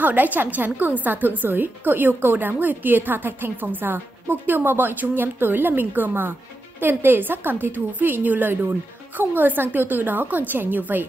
họ đã chạm chán cường giả thượng giới, cậu yêu cầu đám người kia thả Thạch thành phòng ra. Mục tiêu mà bọn chúng nhắm tới là mình cơ mà. Tên tệ giác cảm thấy thú vị như lời đồn, không ngờ rằng tiêu tử đó còn trẻ như vậy.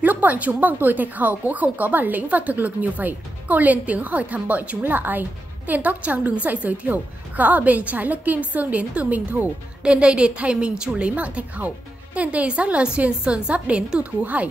Lúc bọn chúng bằng tuổi Thạch Hậu cũng không có bản lĩnh và thực lực như vậy. Cậu lên tiếng hỏi thăm bọn chúng là ai. Tên tóc trắng đứng dậy giới thiệu, gã ở bên trái là Kim Sương đến từ Minh Thổ, đến đây để thay mình chủ lấy mạng Thạch Hậu. Tên tề giác là Xuyên Sơn Giáp đến từ Thú Hải.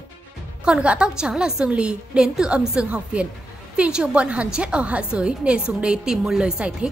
Còn gã tóc trắng là Dương Ly, đến từ âm dương học viện. Viện trường bọn hắn chết ở hạ giới nên xuống đây tìm một lời giải thích.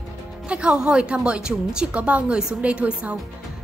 Thạch Hào hỏi thăm bọn chúng chỉ có ba người xuống đây thôi sao?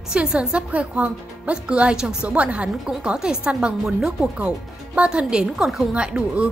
Xuyên Sơn Giáp khoe khoang, bất cứ ai trong số bọn hắn cũng có thể săn bằng nguồn nước của cậu. Ba thần đến còn không ngại đủ ư.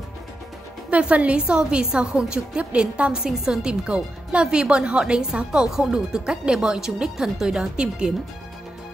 Về phần lý do vì sao không trực tiếp đến Tam Sinh Sơn tìm cậu là vì bọn họ đánh giá cậu không đủ tư cách để bọn chúng đích thần tới đó tìm kiếm.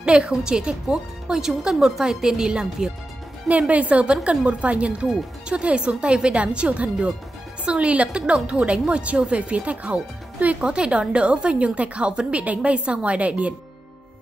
Để khống chế Thạch Quốc, bọn chúng cần một vài tên đi làm việc. Nên bây giờ vẫn cần một vài nhân thủ, chưa thể xuống tay với đám triều thần được. Dương Ly lập tức động thủ đánh một chiêu về phía Thạch Hậu, tuy có thể đón đỡ vậy nhưng Thạch Hậu vẫn bị đánh bay ra ngoài đại điện.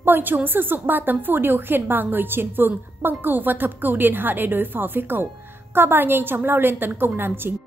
Bọn chúng sử dụng ba tấm phù điều khiển ba người chiến vương, bằng cửu và thập cửu điện hạ để đối phó với cậu. Cả ba nhanh chóng lao lên tấn công nam chính.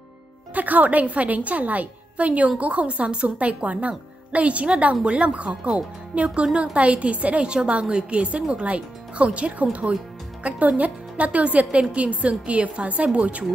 Thạch Hậu đành phải đánh trả lại, vậy nhưng cũng không dám xuống tay quá nặng. Đây chính là đang muốn làm khó cậu, nếu cứ nương tay thì sẽ đẩy cho ba người kia giết ngược lại, không chết không thôi. Cách tốt nhất là tiêu diệt tên Kim Sương kia phá giải bùa chú.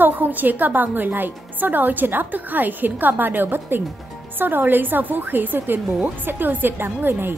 Cậu khống chế cả ba người lại, sau đó trấn áp thức hải khiến cả ba đều bất tỉnh. Sau đó lấy ra vũ khí rồi tuyên bố sẽ tiêu diệt đám người này.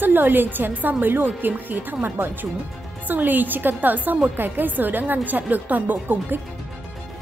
Dứt lời liền chém ra mấy luồng kiếm khí thẳng mặt bọn chúng. Dương Ly chỉ cần tạo ra một cái cây giới đã ngăn chặn được toàn bộ công kích.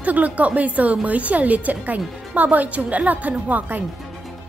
Thực lực cậu bây giờ mới chỉ là liệt trận cảnh, mà bọn chúng đã là thần hòa cảnh.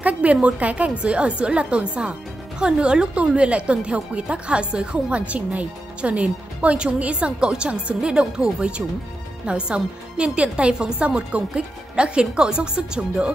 Cách biệt một cái cảnh giới ở giữa là tồn giả. Hơn nữa lúc tu luyện lại tuần theo quy tắc hạ giới không hoàn chỉnh này, cho nên bọn chúng nghĩ rằng cậu chẳng xứng để động thủ với chúng. Nói xong, liền tiện tay phóng ra một công kích đã khiến cậu dốc sức chống đỡ.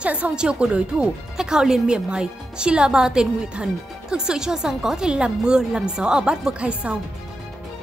Chặn xong chiêu của đối thủ, Thạch Hạo liền mỉa mày, chỉ là ba tên ngụy thần, thực sự cho rằng có thể làm mưa, làm gió ở bát vực hay sao?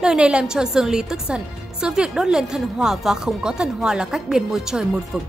Lời này làm cho Dương Lý tức giận, giữa việc đốt lên thần hỏa và không có thần hỏa là cách biệt một trời một vực.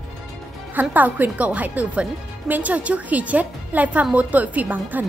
Hắn ta khuyên cậu hãy tự vẫn, miễn cho trước khi chết lại phạm một tội phỉ báng thần.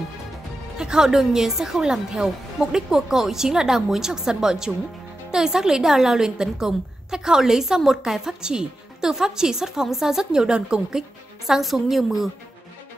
Thạch Hạo đương nhiên sẽ không làm theo, mục đích của cậu chính là đang muốn chọc giận bọn chúng. Tề giác lấy đào lao lên tấn công, Thạch Hạo lấy ra một cái pháp chỉ, từ pháp chỉ xuất phóng ra rất nhiều đòn công kích, sáng súng như mưa.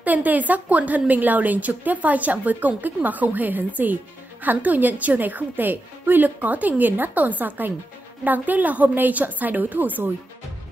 Tên tê giác cuộn thân mình lao lên trực tiếp vai chạm với công kích mà không hề hấn gì. Hắn thừa nhận chiều này không tệ, uy lực có thể nghiền nát tồn gia cảnh. Đáng tiếc là hôm nay chọn sai đối thủ rồi.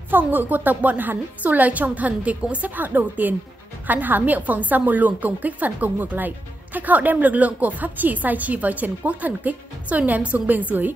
Phòng ngự của tộc bọn hắn, dù là trong thần thì cũng xếp hạng đầu tiên. Hắn há miệng phóng ra một luồng công kích phản công ngược lại. Thạch hạo đem lực lượng của pháp chỉ sai chi vào trần quốc thần kích, rồi ném xuống bên dưới.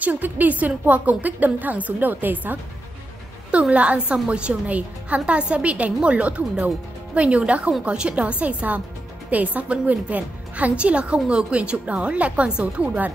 Trường kích đi xuyên qua công kích đâm thẳng xuống đầu tề giác. Tưởng là ăn xong môi chiều này, hắn ta sẽ bị đánh một lỗ thủng đầu, vậy nhưng đã không có chuyện đó xảy ra. Tề sắc vẫn nguyên vẹn, hắn chỉ là không ngờ quyền trục đó lại còn giấu thủ đoạn.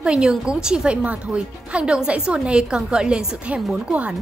Vậy nhưng cũng chỉ vậy mà thôi, hành động dãy ruột này càng gợi lên sự thèm muốn của hắn.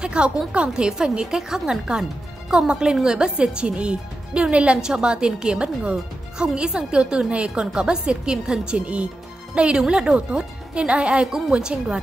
Thạch Hạo cũng cảm thấy phải nghĩ cách khác ngăn cản, cậu mặc lên người bất diệt chiến y. Điều này làm cho ba tên kia bất ngờ, không nghĩ rằng tiêu tử này còn có bất diệt kim thân chiến y. Đây đúng là đồ tốt, nên ai ai cũng muốn tranh đoạt.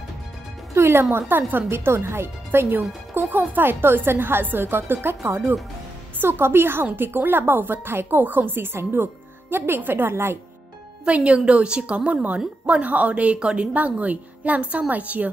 Tuy là món tàn phẩm bị tổn hại, vậy nhưng cũng không phải tội dân hạ giới có tư cách có được. Dù có bị hỏng thì cũng là bảo vật thái cổ không gì sánh được, nhất định phải đoạt lại. Vậy nhưng đồ chỉ có một món, bọn họ ở đây có đến ba người, làm sao mà chia?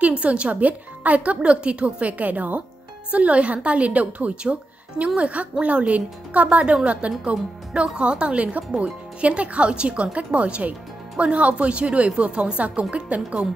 Kim Sương cho biết ai cấp được thì thuộc về kẻ đó. Dứt lời hắn ta liền động thủ trước, những người khác cũng lao lên, cả ba đồng loạt tấn công, độ khó tăng lên gấp bội, khiến Thạch Hạo chỉ còn cách bỏ chạy. Bọn họ vừa truy đuổi vừa phóng ra công kích tấn công.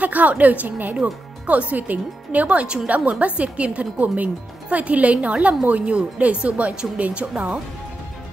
Thạch Hạo đều tránh né được, cậu suy tính nếu bọn chúng đã muốn bắt diệt kim thân của mình, vậy thì lấy nó làm mồi nhử để dụ bọn chúng đến chỗ đó.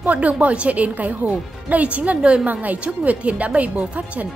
Một đường bỏ chạy đến cái hồ, đây chính là nơi mà ngày trước Nguyệt Thiền đã bày bố pháp trận.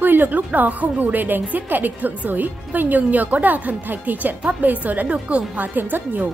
Uy lực lúc đó không đủ để đánh giết kẻ địch thượng giới, vậy nhưng nhờ có đà thần thạch thì trận pháp bây giờ đã được cường hóa thêm rất nhiều.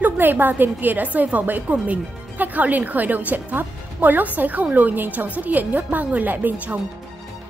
Lúc này ba tên kia đã rơi vào bẫy của mình, Thạch Hạo liền khởi động trận pháp, một lốc xoáy khổng lồ nhanh chóng xuất hiện nhốt ba người lại bên trong.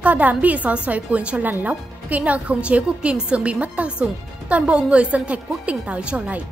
Cả đám bị gió xoáy cuốn cho lăn lóc, kỹ năng khống chế của Kim Sương bị mất tác dụng, toàn bộ người dân Thạch Quốc tỉnh táo trở lại.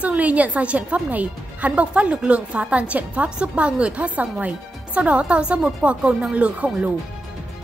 Dương Ly nhận ra trận pháp này, hắn bộc phát lực lượng phá tan trận pháp giúp ba người thoát ra ngoài, sau đó tạo ra một quả cầu năng lượng khổng lồ.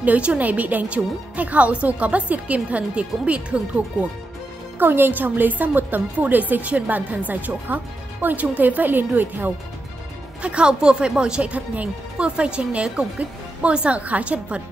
Nếu chiêu này bị đánh trúng, Thạch Hạo dù có bất diệt kim thần thì cũng bị thương thua cuộc. Cậu nhanh chóng lấy ra một tấm phù để dịch chuyển bản thân ra chỗ khác, bọn chúng thấy vậy liền đuổi theo. Thạch Hạo vừa phải bỏ chạy thật nhanh, vừa phải tránh né công kích, bộ dạng khá chật vật.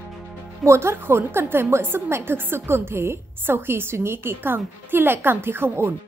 Muốn thoát khốn cần phải mượn sức mạnh thực sự cường thế, sau khi suy nghĩ kỹ càng thì lại cảm thấy không ổn.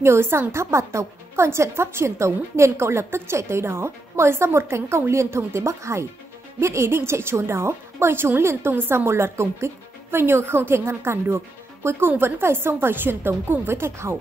Nhớ rằng tháp bạt tộc còn trận pháp truyền tống nên cậu lập tức chạy tới đó, mở ra một cánh cổng liên thông tới Bắc Hải. Biết ý định chạy trốn đó, bởi chúng liền tung ra một loạt công kích, vậy nhưng không thể ngăn cản được, cuối cùng vẫn phải xông vào truyền tống cùng với Thạch Hậu.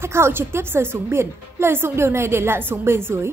Thạch Hậu trực tiếp rơi xuống biển, lợi dụng điều này để lặn xuống bên dưới.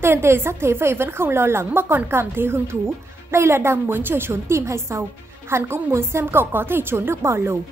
Tên tề giác thế vậy vẫn không lo lắng mà còn cảm thấy hứng thú, đây là đang muốn chơi trốn tìm hay sao? Hắn cũng muốn xem cậu có thể trốn được bỏ lầu.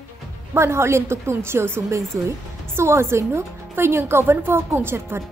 Bọn họ liên tục tung chiều xuống bên dưới, dù ở dưới nước, vậy nhưng cậu vẫn vô cùng chật vật.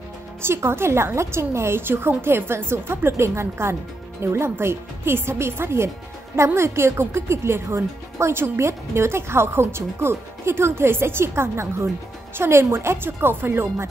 Chỉ có thể lạng lách tranh né chứ không thể vận dụng pháp lực để ngăn cản. Nếu làm vậy thì sẽ bị phát hiện. Đám người kia công kích kịch liệt hơn, bởi chúng biết nếu Thạch Hạo không chống cự thì thương thế sẽ chỉ càng nặng hơn, cho nên muốn ép cho cậu phải lộ mặt.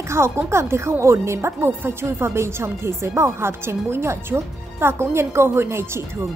Thạch Hạo cũng cảm thấy không ổn nên bắt buộc phải chui vào bên trong thế giới bảo hạp tránh mũi nhọn trước và cũng nhân cơ hội này trị thường.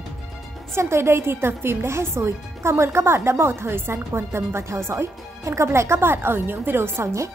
Xem tới đây thì tập phim đã hết rồi. Cảm ơn các bạn đã bỏ thời gian quan tâm và theo dõi. Hẹn gặp lại các bạn ở những video sau nhé!